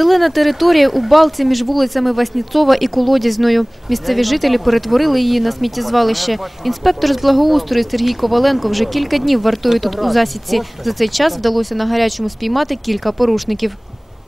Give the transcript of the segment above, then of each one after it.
Зелена територія у балці між вулицями Васніцова і Колодязною. Місцеві жителі перетворили її на сміттєзвалище. Інспектор з благоустрою Сергій Коваленко вже кілька днів вартує тут у засідці. За цей час вдалося на гарячому спіймати кілька порушників.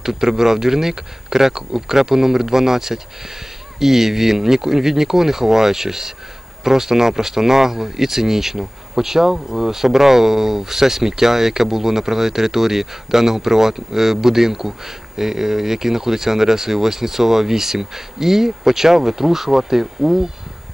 Тут прибирав двірник крепу номер 12 і він, від нікого не ховаючись, просто-напросто нагло і цинічно. Почав, е, собрав все сміття, яке було на прилеглій території даного приват... е, будинку, е, який знаходиться на адресою Васніцова 8, і почав витрушувати у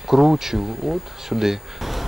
кручу, от сюди.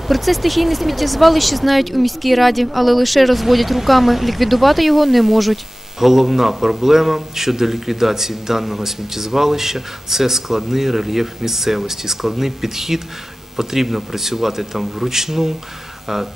Про це стихійне сміттєзвалище знають у міській раді, але лише розводять руками. Ліквідувати його не можуть. Головна проблема щодо ліквідації даного сміттєзвалища це складний рельєф місцевості, складний підхід. Потрібно працювати там вручну,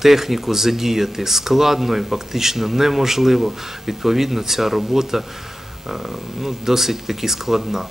техніку задіяти складно і фактично неможливо. Відповідно, ця робота ну, досить таки складна.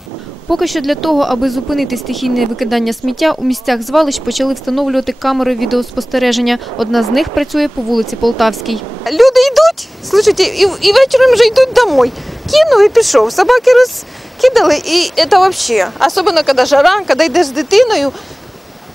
Поки що для того, аби зупинити стихійне викидання сміття, у місцях звалищ почали встановлювати камери відеоспостереження. Одна з них працює по вулиці Полтавській. Люди йдуть, слушайте, і, і вечором вже йдуть домой. Кинув і пішов. Собаки розкидали, і це взагалі. Особливо, коли жара, коли йдеш з дитиною.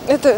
Это...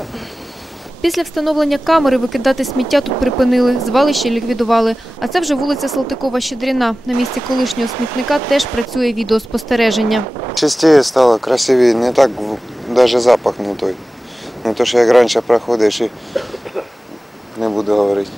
Після встановлення камери викидати сміття тут припинили, звалище ліквідували. А це вже вулиця Салтикова-Щедріна. На місці колишнього смітника теж працює відеоспостереження. Чистее стало, красивее, не так, в- даже запах не той. Не то, що як раніше проходиш і не буду говорити.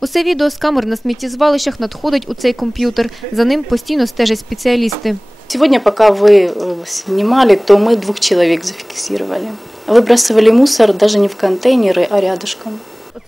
Усе відео з камер на сміттєзвалищах надходить у цей комп'ютер. За ним постійно стежать спеціалісти. Сегодня, пока вы э, снимали, то мы двух человек зафиксировали. Выбрасывали мусор даже не в контейнеры, а рядышком.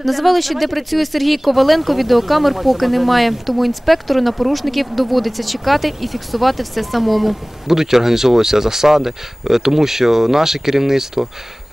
На звалищі, де працює Сергій Коваленко, відеокамер поки немає. Тому інспектору на порушників доводиться чекати і фіксувати все самому. Будуть організовуватися засади, е, тому що наше керівництво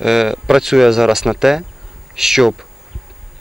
е, працює зараз на те, щоб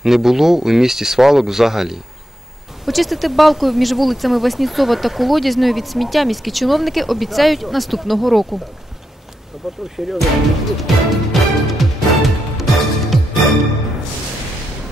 не було у місті свалок взагалі. Очистити балку між вулицями Васніцова та Колодязною від сміття міські чиновники обіцяють наступного року.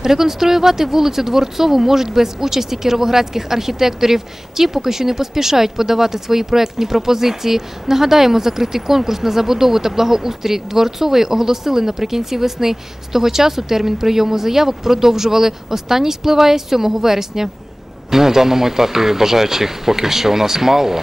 Реконструювати вулицю Дворцову можуть без участі кіровоградських архітекторів. Ті поки що не поспішають подавати свої проектні пропозиції. Нагадаємо, закритий конкурс на забудову та благоустрій Дворцової оголосили наприкінці весни. З того часу термін прийому заявок продовжували. Останній спливає 7 вересня. Ну, на даному етапі бажаючих поки що у нас мало.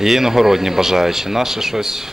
Є іногородні бажаючі. Наші щось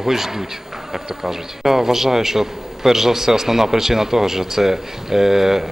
чогось ждуть, як то кажуть. Я вважаю, що перш за все основна причина того, що це, е,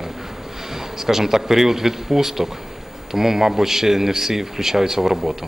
скажімо так, період відпусток, тому, мабуть, ще не всі включаються в роботу.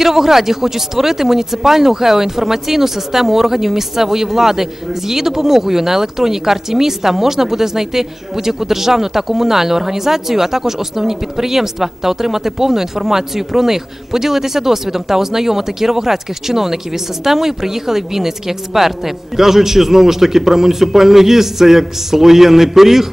Кіровограді хочуть створити муніципальну геоінформаційну систему органів місцевої влади. З її допомогою на електронній карті міста можна буде знайти будь-яку державну та комунальну організацію, а також основні підприємства та отримати повну інформацію про них. Поділитися досвідом та ознайомити кіровоградських чиновників із системою приїхали вінницькі експерти. Кажучи знову ж таки про муніципальну гість, це як слоєний пиріг.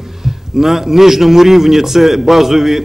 На нижньому рівні це базові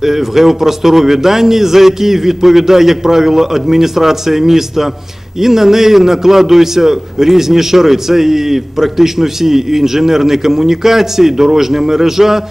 в геопросторові дані, за які відповідає, як правило, адміністрація міста. І на неї накладуються різні шари. Це і практично всі інженерні комунікації, дорожня мережа,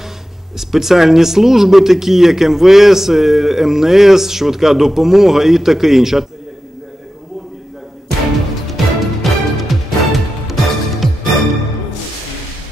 спеціальні служби, такі як МВС, е, МНС, швидка допомога і таке інше.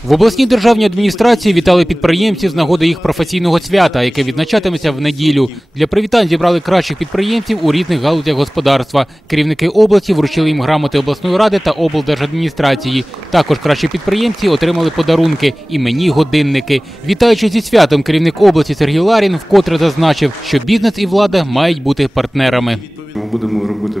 В обласній державній адміністрації вітали підприємців з нагоди їх професійного свята, яке відзначатиметься в неділю. Для привітань зібрали кращих підприємців у різних галузях господарства. Керівники області вручили їм грамоти обласної ради та облдержадміністрації. Також кращі підприємці отримали подарунки іменні годинники. Вітаючи зі святом, керівник області Сергій Ларін вкотре зазначив, що бізнес і влада мають бути партнерами. Ми будемо робити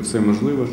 все можливе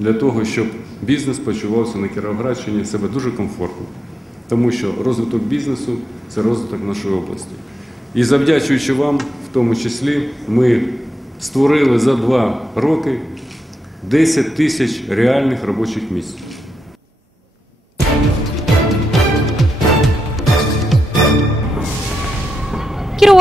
для того, щоб бізнес почувався на Кіровоградщині себе дуже комфортно. Тому що розвиток бізнесу це розвиток нашої області. І завдячуючи вам, в тому числі, ми створили за два роки 10 тисяч реальних робочих місць.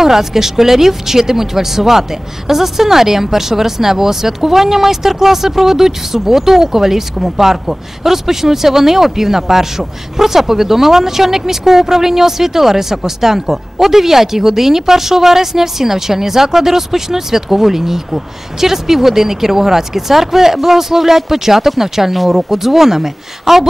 Кіровоградських школярів вчитимуть вальсувати. За сценарієм першовересневого святкування майстер-класи проведуть в суботу у Ковалівському парку. Розпочнуться вони о пів на першу. Про це повідомила начальник міського управління освіти Лариса Костенко. О 9 годині 1 вересня всі навчальні заклади розпочнуть святкову лінійку. Через півгодини Кіровоградські церкви благословлять початок навчального року дзвонами. А об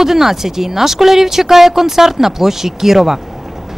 11-й на школярів чекає концерт на площі Кірова.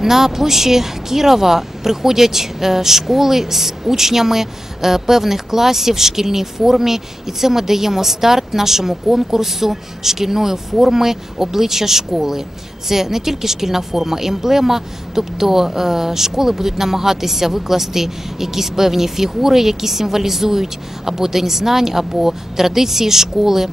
На площі Кірова приходять е, школи з учнями е, певних класів в шкільній формі, і це ми даємо старт нашому конкурсу шкільної форми обличчя школи. Це не тільки шкільна форма, емблема, тобто е, школи будуть намагатися викласти якісь певні фігури, які символізують або день знань, або традиції школи.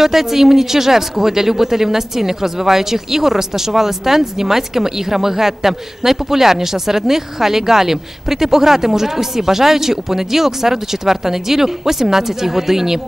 Бібліотеці імені Чижевського для любителів настільних розвиваючих ігор розташували стенд з німецькими іграми Гетте. Найпопулярніша серед них Халі Галі. Прийти пограти можуть усі бажаючі у понеділок, середу, четвер та неділю о 17 годині.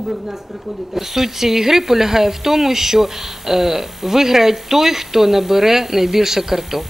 Суть цієї гри полягає в тому, що е, виграє той, хто набере найбільше карток.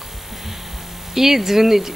І, дзвонить,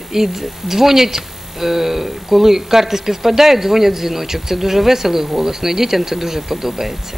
дзвонять, е, коли карти співпадають, дзвонять дзвіночок. Це дуже весело і голосно, і дітям це дуже подобається.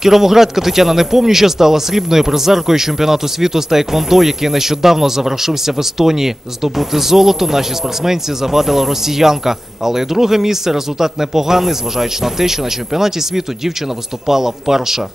Кіровоградка Тетяна Непомнюча стала срібною призеркою чемпіонату світу з таеквондо, який нещодавно завершився в Естонії. Здобути золото наші спортсменці завадила росіянка. Але й друге місце результат непоганий, зважаючи на те, що на чемпіонаті світу дівчина виступала вперше.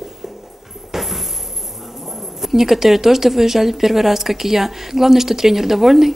Некоторые тоже выезжали первый раз, как и я. Главное, что тренер довольный.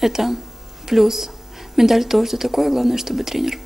Это плюс. Медаль тоже такое. Главное, чтобы тренер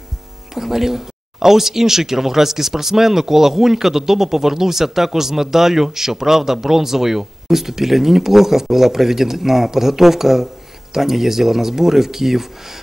похвалил. А ось інший кіровоградський спортсмен Микола Гунька додому повернувся також з медаллю, щоправда, бронзовою. Выступили они неплохо, была проведена подготовка. Таня ездила на сборы в Киев,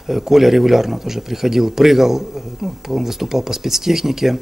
Э, Коля регулярно тоже приходил, прыгал, э, ну, он выступал по спецтехнике.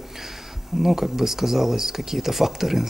Ну, как бы сказалось, какие-то факторы,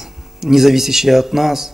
не зависящие от нас.